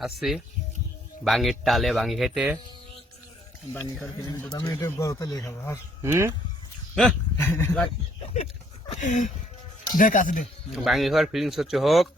আসছি বাঙির টালে বাঙি খেতে। বাঙি খাওয়ার ফিলিংস হচ্ছে হোক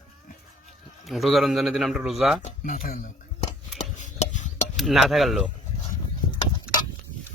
রোজা রমজানের দিন আমরা রোজা না থাকার লোক। না থাকার লোক।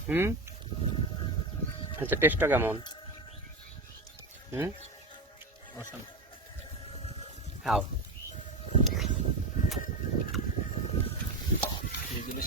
হুম? আচ্ছা টেস্টটা কেমন? হুম? খাও।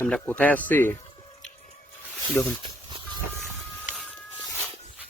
আমরা কোথায় আসছি দেখুন।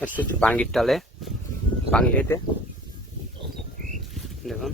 আসছি হচ্ছে বাঙ্গির টালে। বাঙ্গি খেতে দেখুন.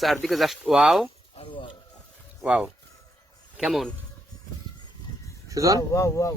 চারদিকে জাস্ট ওয়াও। ওয়াও। কেমন? সুজন? Wow wow.